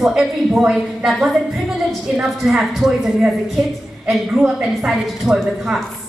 for every boy that wasn't privileged enough to have toys when he was a kid and grew up and decided to toy with hearts.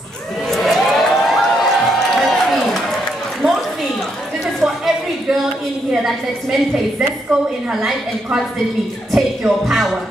Mostly, this is for every girl in here that lets men play Zesco in her life and constantly take your power.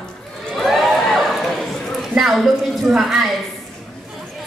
Now look into her eyes.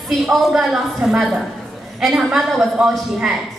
See, Olga lost her mother, and her mother was all she had.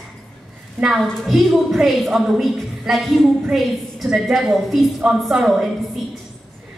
Now, he who preys on the weak, like he who prays to the devil, feasts on sorrow and deceit.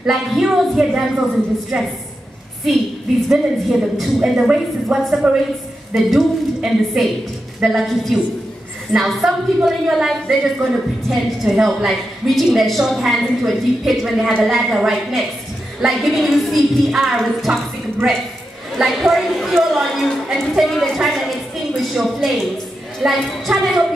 Like heroes hear damsels in distress. See, these villains hear them too, and the race is what separates the doomed and the saved, the lucky few. Now, some people in your life, they're just going to pretend to help, like reaching their short hands into a deep pit when they have a ladder right next, like giving you CPR with toxic breath, like pouring fuel on you and pretending they're trying to extinguish your flames. Like trying to help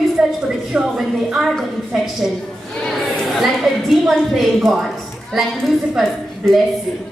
you search for the cure when they are the infection. Like a demon playing God. Like Lucifer's blessing.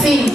See,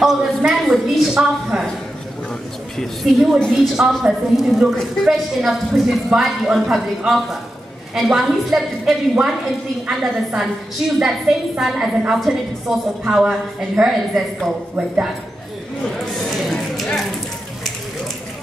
Olga's man would leech off her. See, he would leech off her so he would look fresh enough to put his body on public offer. And while he slept with everyone and thing under the sun, she used that same sun as an alternative source of power, and her and Zesco were done.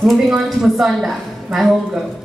Moving on to Musonda, my homegirl.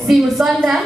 See, Musonda,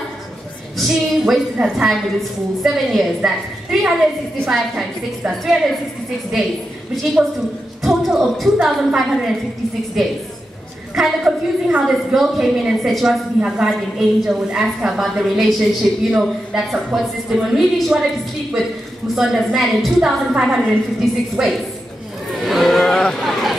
she wasted her time with this fool, seven years, that's 365 times 6 plus 366 days, which equals to total of 2,556 days. Kind of confusing how this girl came in and said she wants to be her guardian angel, would ask her about the relationship, you know, that support system, when really she wanted to sleep with Musonda's man in 2,556 ways.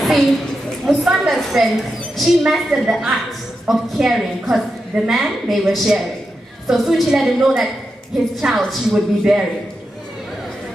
See, Musonda's friend she mastered the art of caring because the man they were sharing. So soon she let him know that his child she would be bearing.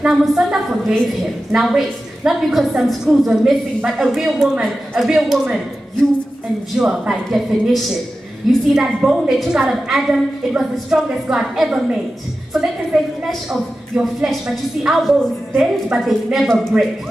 Now Musonda forgave him. Now wait, not because some screws were missing, but a real woman, a real woman, you endure by definition. You see that bone they took out of Adam, it was the strongest God ever made. So they can say flesh of your flesh, but you see our bones bend, but they never break. So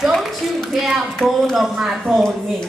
don't you dare bone of my bone me.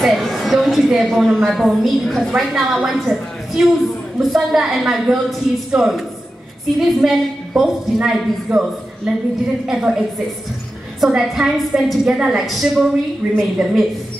Said, don't you dare bone of my bone me because right now I want to fuse Musonda and my girl T stories. See, these men both denied these girls that they didn't ever exist. So that time spent together like chivalry remained a myth.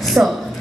So,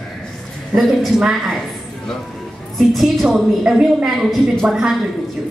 look into my eyes. See, T told me, a real man will keep it 100 with you.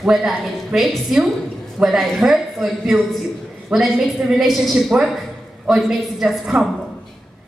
Whether it breaks you, whether it hurts or it builds you. Whether it makes the relationship work or it makes it just crumble.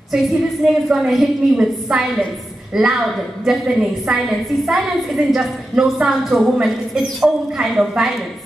So you see, this nigga's gonna hit me with silence, loud, deafening silence. See, silence isn't just no sound to a woman, it's its own kind of violence.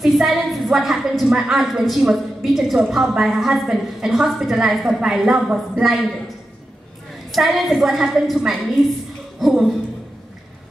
See, silence is what happened to my aunt when she was beaten to a pulp by her husband and hospitalized, but by love was blinded. Silence is what happened to my niece who,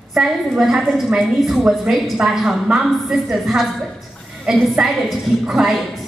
silence is what happened to my niece who was raped by her mom's sister's husband and decided to keep quiet.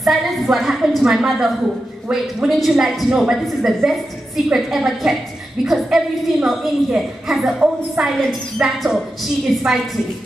Silence is what happened to my mother who, wait, wouldn't you like to know, but this is the best secret ever kept because every female in here has her own silent battle she is fighting.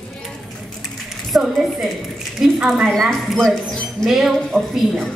So listen, these are my last words, male or female.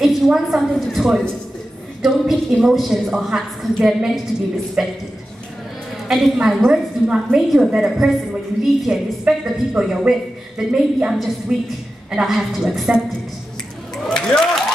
If you want something to toy don't pick emotions or hearts because they're meant to be respected. And if my words do not make you a better person when you leave here and respect the people you're with, then maybe I'm just weak and I'll have to accept it. Yeah.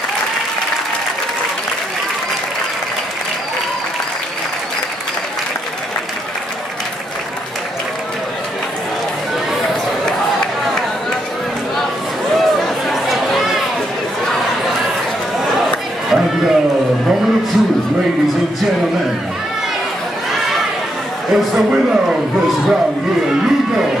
Is the winner of this round here, Legal.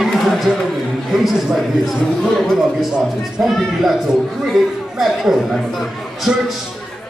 Ladies and gentlemen, in cases like this, we will up our guest artists, Pompey Pilato, Critic, Matt oh, Church,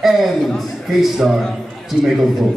and K-Star to make a vote.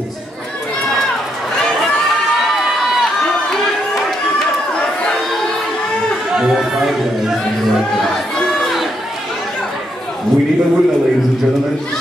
We need a winner, ladies and gentlemen. So,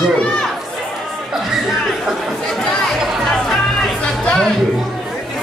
Pompey,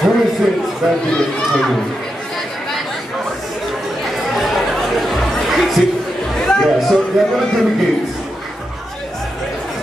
who is it that did it for you? See, yeah, so they're going to delegate.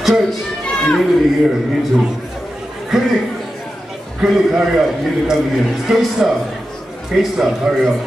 Church, you need to be here. You need to. Critic, critic, hurry up. You need to come here. K-Star, K-Star, hurry up.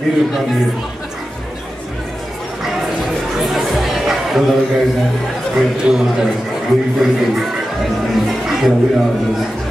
You need to come here. Those other guys, man, great those guys. Really, really good. And, get a win out of this.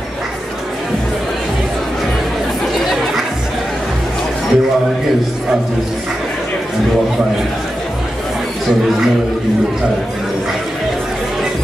They were guest artists and they were fine. So there's no way you can get tired.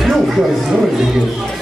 No, guys, no is a gift.